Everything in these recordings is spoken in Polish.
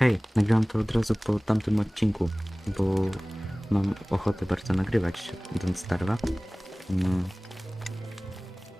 Hej, nagrałem to od razu po tamtym odcinku, bo mam ochotę bardzo nagrywać Don't Starve'a. Mm.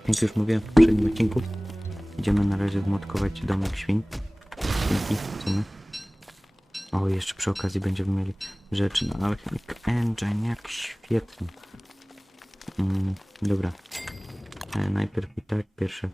Jak już mówiłem w poprzednim odcinku, idziemy na razie wmotkować domek świn. Świnki, co my? O, jeszcze przy okazji będziemy mieli rzeczy na Alchemic Engine, jak świetnie. Mm, dobra. E, najpierw i tak, pierwsze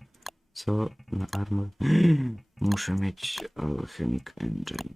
co na armor? Muszę mieć Alchemic Engine.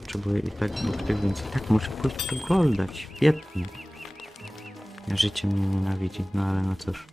Potrzebuję i tak bukty, więc i tak muszę pójść do Golda. Świetnie. Życie mnie nienawidzi, no ale no cóż.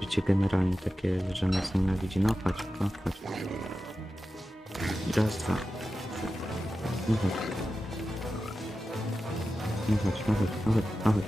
Życie generalnie takie, że nas nienawidzi. No chodź, no chodź. Raz, dwa. No chodź. No chodź, no chodź, no chodź, no chodź.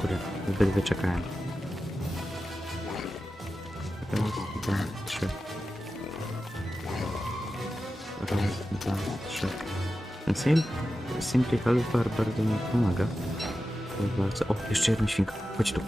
Kurde, zbyt wyczekałem. Raz, dwa, trzy. Raz, dwa, trzy. Ten sim Simply Halbar bardzo mi pomaga. Walce. O, jeszcze jedna świnka. Chodź tu.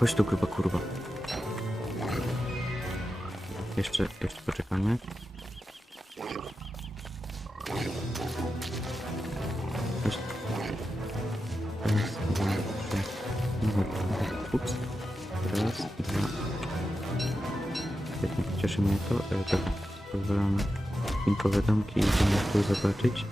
Chodź tu, gruba kurwa. Jeszcze, jeszcze poczekamy. Cieszy mnie to. E, tak, pozwalamy pinkowe domki i idziemy tu zobaczyć.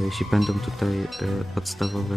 E, Jeśli będą tutaj e, podstawowe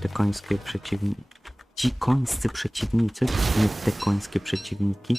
te końskie przeciwni... Ci końscy przeciwnicy, nie te końskie przeciwniki.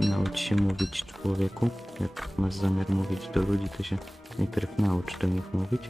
Naucz się mówić człowieku. Jak masz zamiar mówić do ludzi, to się najpierw naucz do nich mówić.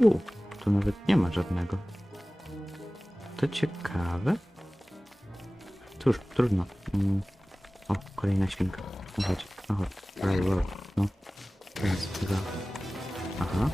U, tu nawet nie ma żadnego. To ciekawe. Cóż, trudno. Mm. O, kolejna świnka. No chodź, no chodź. Wow. No. Raz, dwa. Aha.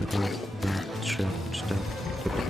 Raz, dwa, trzy, cztery. Super.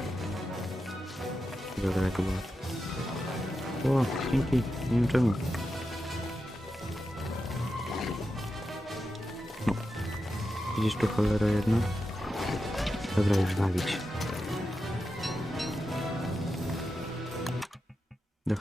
Za daleko. O, świnki. Nie wiem czemu. No. Widzisz tu cholera jedna? Dobra, już walić.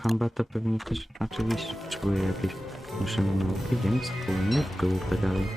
Hambata pewnie też oczywiście potrzebuję jakieś maszyny nauki, więc płynie w dalej.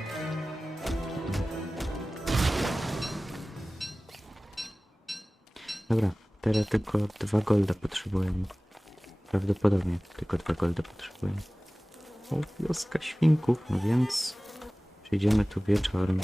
Dobra, teraz tylko dwa golda potrzebujemy. Prawdopodobnie tylko dwa golda potrzebujemy. O, wioska świnków, no więc przyjdziemy tu wieczorem.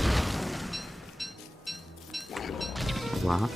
Ła.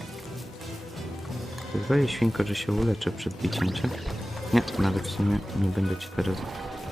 Pozwolę świnko, że się uleczę przed biciem. Nie, nawet w sumie nie będę cię teraz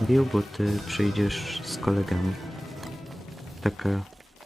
bił, bo ty przyjdziesz z kolegami. Taka,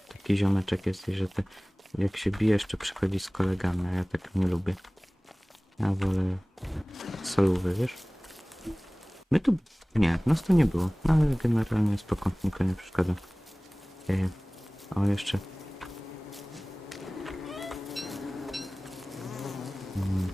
taki ziomeczek jesteś, że ty jak się bijesz, to przychodzi z kolegami, a ja tak nie lubię. Ja wolę solówy, wiesz? My tu... Nie, nas tu nie było, no ale generalnie spoko, nikogo nie przeszkadza. Ej, o, jeszcze...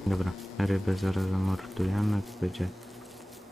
dobra, rybę zaraz zamordujemy, będzie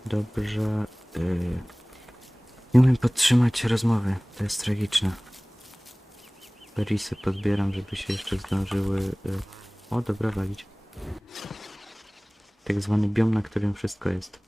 dobrze. Yy... Nie umiem podtrzymać rozmowy, to jest tragiczne. Perisy podbieram, żeby się jeszcze zdążyły... Yy... O, dobra, walić. Tak zwany biom, na którym wszystko jest.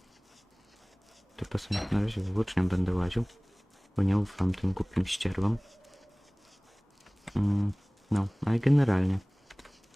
To pasuje na razie włócznią będę łaził, bo nie ufam tym głupim ścierwom. Mm, no, ale generalnie.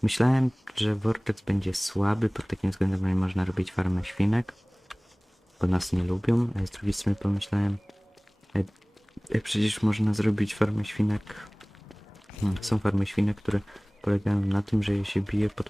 Myślałem, że Vortex będzie słaby pod takim względem, że nie można robić farmę świnek, bo nas nie lubią, a z drugiej strony pomyślałem, e, e, przecież można zrobić farmę świnek. Hmm, są farmy świnek, które polegają na tym, że je się bije pod,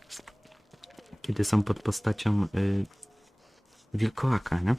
kiedy są pod postacią y, wilkołaka, nie?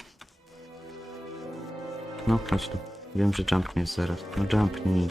No, chodź tu. Wiem, że jumpniesz zaraz. No jumpnij.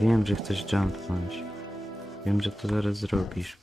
Wiem, że chcesz jumpnąć. Wiem, że to zaraz zrobisz.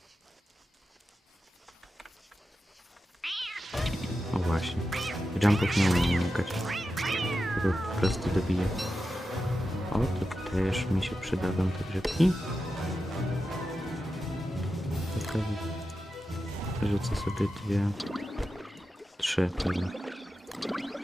O właśnie. Jumpów nie umiem unikać. Tego po prostu dobiję. O, to też mi się przydadzą te grzybki. Rzucę sobie dwie... Trzy pewnie.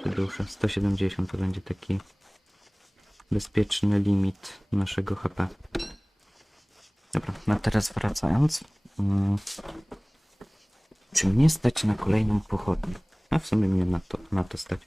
Trzy dusze. 170 to będzie taki bezpieczny limit naszego HP. Dobra, no teraz wracając. Mm, czy mnie stać na kolejną pochodnię? A w sumie mnie na to, na to stać.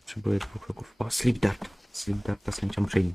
Potrzebuję dwóch roków. O, Sleep Dart! Sleep Darta z chęcią przyjmę.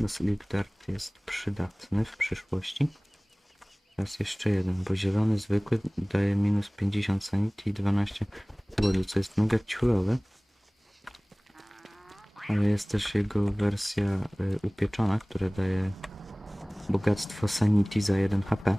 No Sleep Dart jest przydatny w przyszłości. Teraz jeszcze jeden, bo zielony zwykły daje minus 50 sanity i 12 głodu, co jest mega ciulowe. Ale jest też jego wersja y, upieczona, która daje bogactwo sanity za 1 HP.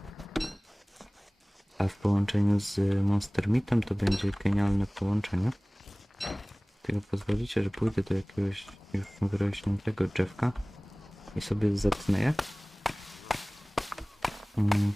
A w połączeniu z Monster Meatem to będzie genialne połączenie. Tylko pozwolicie, że pójdę do jakiegoś już wyrośniętego drzewka i sobie zetnę je. Mm.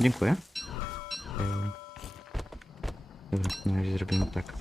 Dziękuję. E, Dobra, na razie zrobimy tak.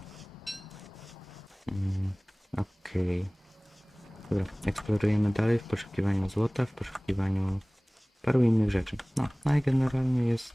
Mm, Okej. Dobra, eksplorujemy dalej w poszukiwaniu złota, w poszukiwaniu paru innych rzeczy. No, no i generalnie jest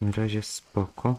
na razie spoko.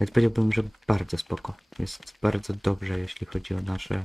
Nawet powiedziałbym, że bardzo spoko. Jest bardzo dobrze, jeśli chodzi o nasze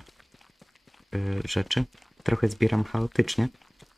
y, rzeczy. Trochę zbieram chaotycznie.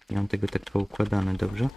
Nie mam tego tak poukładane dobrze.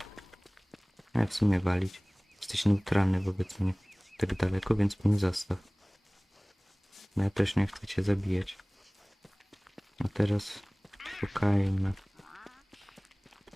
Ale w sumie walić. Jesteś neutralny wobec mnie tak daleko, więc mnie zostaw. No ja też nie chcę cię zabijać. A teraz szukajmy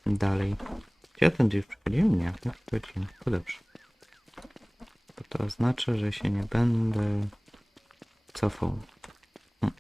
dalej. Czy ja tędy już przechodziłem? Nie, nie przechodziłem. To dobrze. Bo to oznacza, że się nie będę cofał. Hm.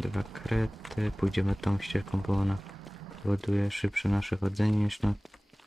Dwa krety. Pójdziemy tą ścieżką, bo ona powoduje szybsze nasze chodzenie niż na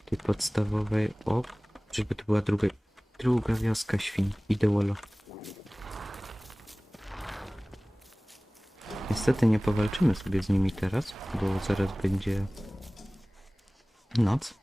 tej podstawowej. O, żeby to była druga, druga wioska świn. Idę wolo. Niestety nie powalczymy sobie z nimi teraz, bo zaraz będzie noc.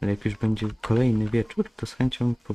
Ale jak już będzie kolejny wieczór, to z chęcią, po,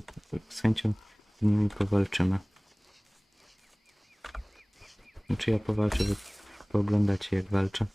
z chęcią z nimi powalczymy. Znaczy ja powalczę, wy pooglądacie jak walczę.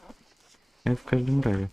Jak w każdym razie.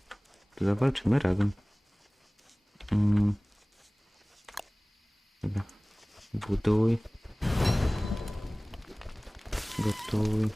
To zawalczymy razem. Mm. Dobra. Buduj. Gotuj.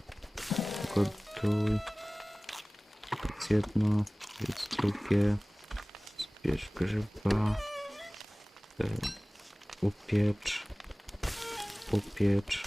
Gotuj. Jedz jedno, jedz drugie. Zbierz grzyba. E, upiecz. Upiecz.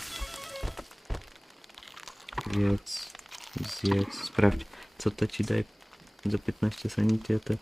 Jedz. Zjedz. Sprawdź, co to ci daje za 15 sanity, a te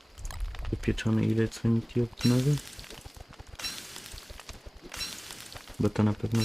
upieczone ile sanity odnawia? Bo to na pewno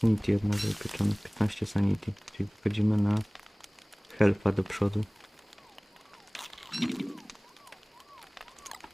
sanity odnawia upieczone 15 sanity, czyli wchodzimy na helfa do przodu.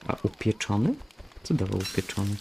A upieczony? Co dawał upieczony?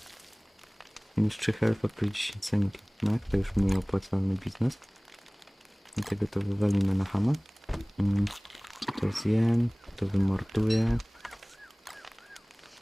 Minus 3 helfa plus 10 sanity. No, to już mniej opłacalny biznes. Dlatego to wywalimy na hama. Mm, to zjem, to wymorduję.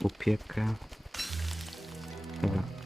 Upiekę. Dobra.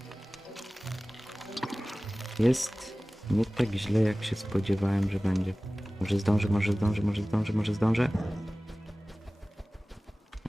Jest nie tak źle, jak się spodziewałem, że będzie. Może zdążę, może zdążę, może zdążę, może zdążę.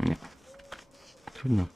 Nie. Trudno.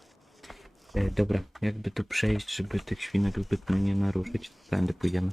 E, dobra, jakby tu przejść, żeby tych świnek zbytnio nie naruszyć, to tędy pójdziemy.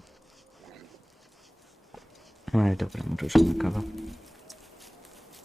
No Ale dobra, może już na kawa.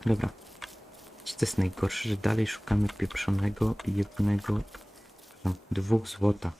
Dobra. Co jest najgorsze, że dalej szukamy pieprzonego jednego, no, dwóch złota.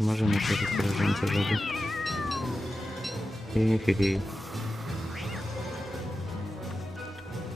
Może na to wyrażające wody. Hi, hi, hi.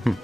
Hm.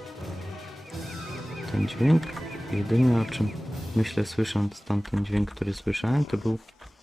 Ten dźwięk, jedyne o czym myślę słysząc tamten dźwięk, który słyszałem, to był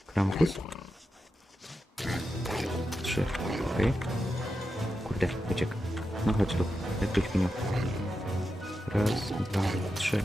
Krampus. Trzy, okej. Kurde, uciekł. No chodź tu, jak byś minął. Raz, dwa, trzy.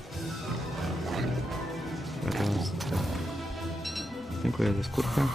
Raz, dwa. Dziękuję za skórkę.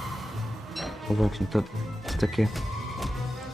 O właśnie, to, to takie...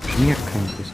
Brzmi jak Krampus.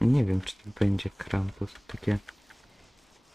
Nie wiem, czy to będzie Krampus. Takie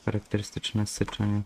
charakterystyczne syczenie.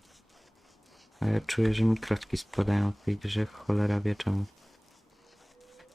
A ja czuję, że mi kratki spadają w tej grze, cholera wie czemu.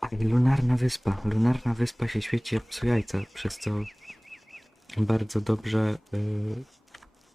A i lunarna wyspa. Lunarna wyspa się świeci jak psu jajca, przez co bardzo dobrze y,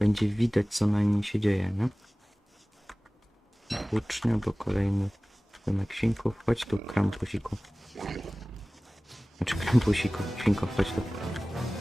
będzie widać, co na niej się dzieje, nie? Ucznia, bo kolejny domek świnków. Chodź tu, krampusiku. Znaczy krępusiko, świnko, chodź tu.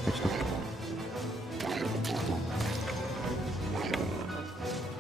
Chodź tu.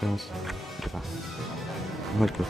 Raz, dwa. Chodź tu.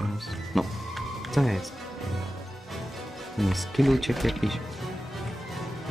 Raz. No, co jest? Nie, skill uciekł jakiś.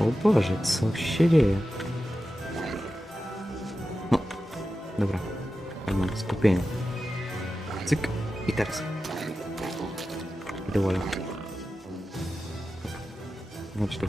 O Boże, co się dzieje? No, dobra. Dobra, skupienie. Cyk. I teraz. Idę wola. Chodź tu.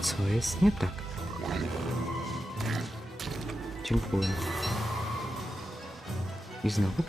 Co jest nie tak? Dziękuję. I znowu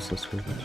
co słychać?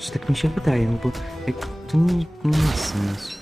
Że tak mi się wydaje, no bo jak to nie, nie ma sensu.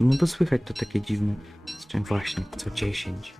No bo słychać to takie dziwne. Z czym właśnie, co 10.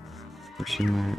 Musimy...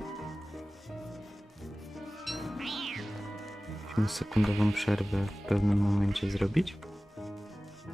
Musimy sekundową przerwę w pewnym momencie zrobić.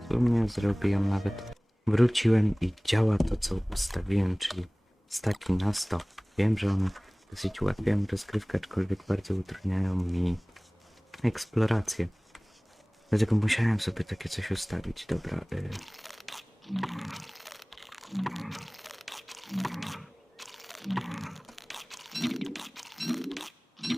W sumie zrobiłem nawet. Wróciłem i działa to, co ustawiłem, czyli staki na 100. Wiem, że one dosyć ułatwiają rozgrywkę, aczkolwiek bardzo utrudniają mi eksplorację. Dlatego musiałem sobie takie coś ustawić. Dobra. Y...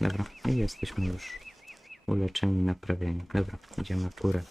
Dobra, i jesteśmy już uleczeni, naprawieni. Dobra, idziemy w górę.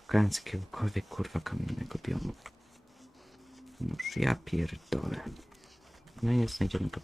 Szukając jakiegokolwiek kurwa kamiennego biomu. Już ja pierdolę. No nie znajdziemy go.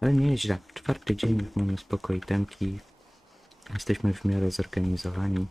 Ale nie jest źle. Czwarty dzień, mamy spokój temki. Jesteśmy w miarę zorganizowani.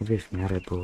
Mówię w miarę, bo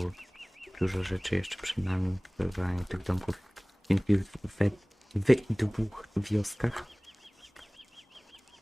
dużo rzeczy jeszcze przed nami. Wyrywanie tych domków we, we dwóch wioskach.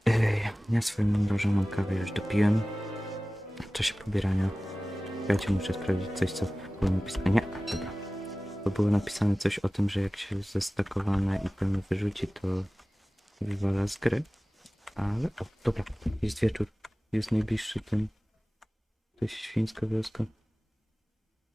Ej, ja swoją mrożoną kawę już dopiłem. W czasie pobierania. Czekajcie, muszę sprawdzić coś, co było napisane. Nie, dobra. Bo było napisane coś o tym, że jak się zestakowane itemy wyrzuci, to wywala z gry. Ale, o, dobra, jest wieczór. Jest najbliższy ten. To jest świńska wioska.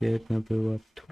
Jedna była tu.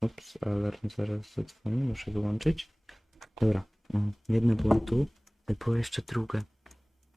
Ups, alarm zaraz zadzwoni, muszę wyłączyć. Dobra, mm, jedna była tu, ale była jeszcze druga.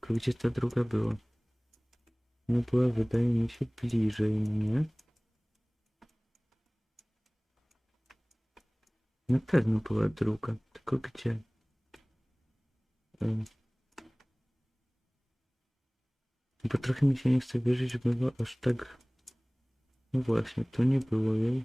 Gdzie ta druga była? No była, wydaje mi się, bliżej mnie. Na pewno była druga, tylko gdzie? Bo trochę mi się nie chce wierzyć, że była aż tak... No właśnie, tu nie było jej.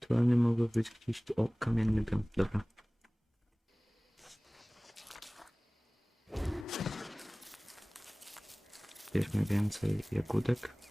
Tu nie mogło być gdzieś tu... O, kamienny biom, dobra. Bierzmy więcej jagódek.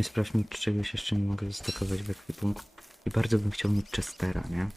I sprawdźmy, czy czegoś jeszcze nie mogę zastokować w ekwipunku. I bardzo bym chciał mieć Chestera, nie?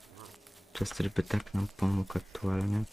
Chester by tak nam pomógł aktualnie.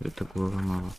Że to głowa mała.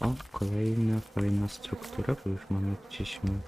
O, kolejna fajna struktura, bo już mamy gdzieś mu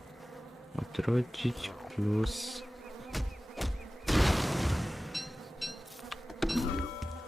odrodzić plus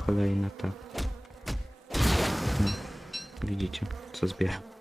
kolejna ta. No, widzicie, co zbieram.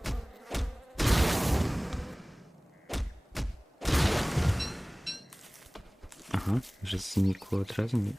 Aha, że znikło od razu? Nie,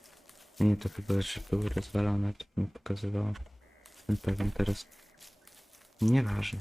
nie to chyba, że były rozwalone, to mi pokazywało. Jestem pewien teraz. Nieważne.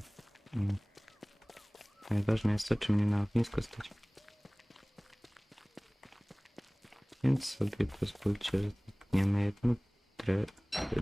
Mm. Najważne jest to, czy mnie na ognisko stać. Więc sobie pozwólcie, że wytniemy jedno dre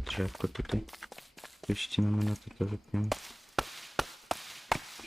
drzewko tutaj. Wyścinamy na to, to wytniemy.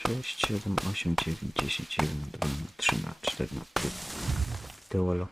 6, 7, 8, 9, 10, 1, 2, 3, 4, 5. Teolo.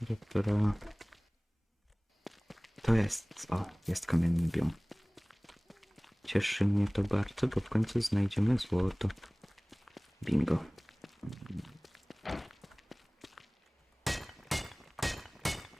Doktora. To jest. O, jest kamienny biom. Cieszy mnie to bardzo, bo w końcu znajdziemy złoto. Bingo.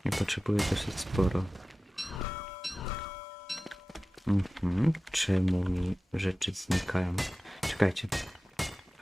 Nie potrzebuję dosyć sporo. Mhm. Czemu mi rzeczy znikają? Czekajcie.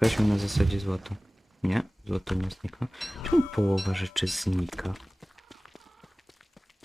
Weźmy na zasadzie złoto. Nie, złoto nie znika. Czemu połowa rzeczy znika?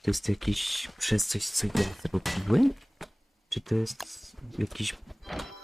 to jest jakiś przez coś, co ja zrobiłem? Czy to jest jakiś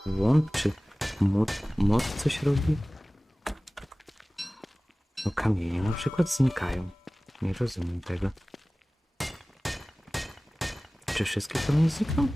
błąd? Czy mod, mod coś robi? No kamienie na przykład znikają. Nie rozumiem tego. Czy wszystkie kamienie znikną?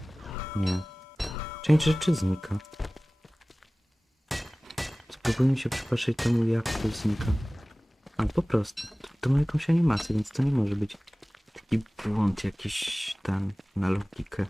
Nie. Część rzeczy znika. Spróbujmy się przypatrzeć temu, jak to znika. A, po prostu. To, to ma jakąś animację, więc to nie może być taki błąd jakiś ten na logikę.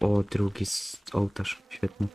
O, drugi ołtarz. Świetny.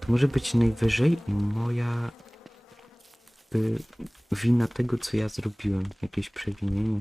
To może być najwyżej moja y, wina tego, co ja zrobiłem. Jakieś przewinienie,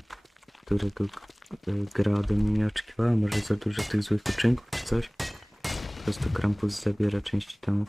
którego y, gra ode mnie nie oczekiwała. Może za dużo tych złych uczynków czy coś. Po prostu Krampus zabiera części temu.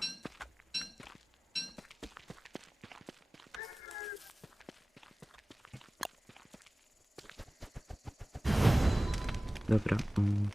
Dobra. Mm.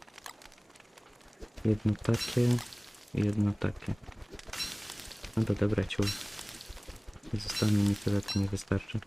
Jedno takie, jedno takie. No to dobra, ciul. Zostanie mi tyle, to nie wystarczy.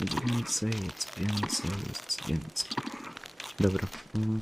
Więcej jest, więcej jest, więcej. Dobra. Mm.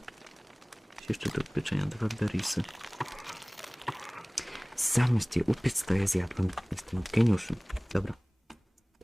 Jeszcze do pieczenia dwa berisy. Zamiast je upiec, to je zjadłem. Jestem geniuszem. Dobra.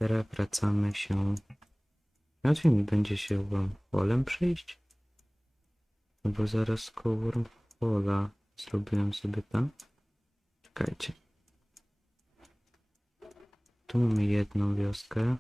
Teraz wracamy się... Łatwiej mi będzie się wormholem przejść. No bo zaraz koło wormhola zrobiłem sobie tam. Czekajcie. Tu mamy jedną wioskę.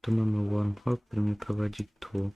Tu mamy wormhole, który mnie prowadzi tu.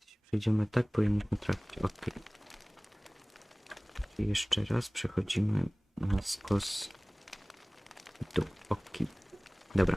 Jeśli przejdziemy tak, powinniśmy trafić. Ok. Czyli jeszcze raz przechodzimy na skos tu. Ok. Dobra.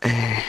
Ech.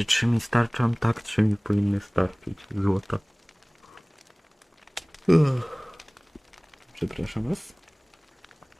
Czy trzy mi starczą? Tak, trzy mi powinny starczyć. Złota. Uff. Przepraszam was.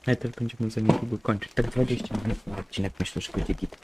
Ale też będziemy za niedługo kończyć. Tak 20 minut na odcinek myślę, że będzie git.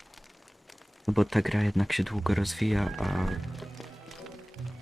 No bo ta gra jednak się długo rozwija, a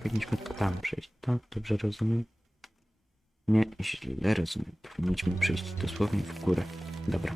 powinniśmy tam przejść, tak? Dobrze rozumiem? Nie, źle rozumiem. Powinniśmy przejść dosłownie w górę. Dobra.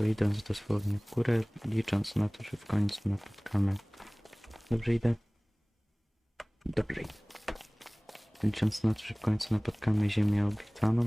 To idąc dosłownie w górę, licząc na to, że w końcu napotkamy. Dobrze idę? Dobrze idę. Licząc na to, że w końcu napotkamy ziemię obiecaną,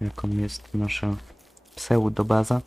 jaką jest nasza pseudobaza.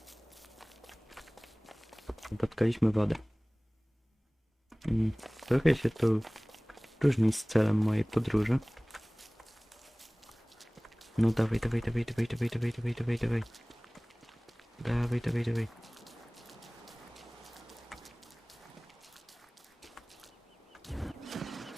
Napotkaliśmy wodę. I trochę się to różni z celem mojej podróży. No dawaj, dawaj, dawaj, dawaj, dawaj, dawaj, dawaj, dawaj, dawaj. Dawaj, dawaj, dawaj.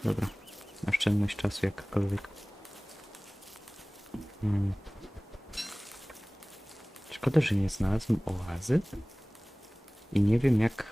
Dobra. Oszczędność czasu jakakolwiek. Hmm. Szkoda, że nie znalazłem oazy. I nie wiem jak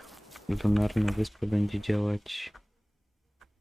lunarna wyspa będzie działać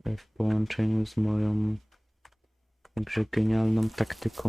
e, w połączeniu z moją jakże genialną taktyką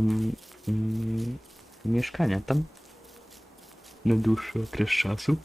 mm, mieszkania tam na dłuższy okres czasu.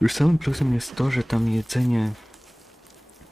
Już samym plusem jest to, że tam jedzenie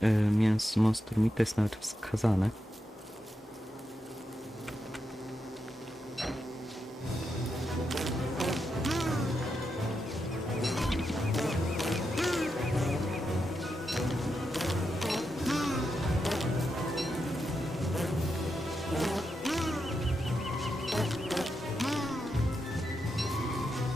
e, mięs Monster Meat jest nawet wskazane.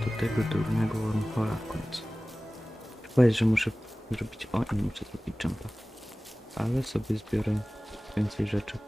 Do tego durnego wormhola w końcu. Chyba jest, że muszę zrobić... O, nie muszę zrobić jumpa. Ale sobie zbiorę więcej rzeczy.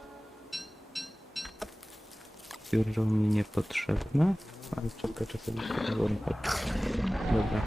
Biuro mi niepotrzebne, ale czekaj, sobie sobie wormhole. Dobra.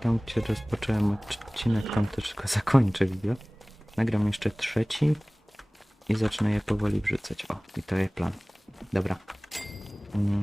Tam gdzie rozpocząłem odcinek, tam też go zakończę video. Nagram jeszcze trzeci i zacznę je powoli wrzucać. O, i to jest plan. Dobra. Mm.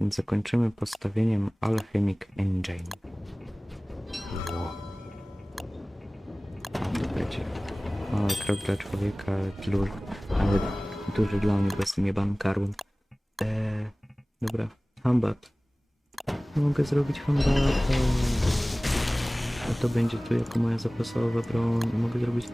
Więc zakończymy postawieniem Alchemic Engine. Wow. Będzie mały krok dla człowieka, dla- ale duży dla mnie, bo jestem jebanym karłem. Eee, dobra, hambat. Mogę zrobić hambata. A to będzie tu jako moja zapasowa broń. Mogę zrobić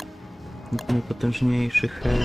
najpotężniejszy chęt,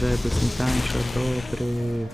żeby jest tańsza, dobry.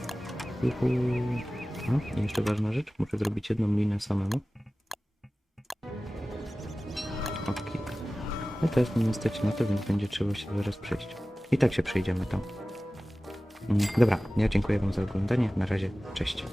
A, i jeszcze ważna rzecz, muszę zrobić jedną linę samemu. Okej. No teraz nie stać na to, więc będzie trzeba się zaraz przejść. I tak się przejdziemy tam. Mm, Dobra, ja dziękuję wam za oglądanie. Na razie, cześć.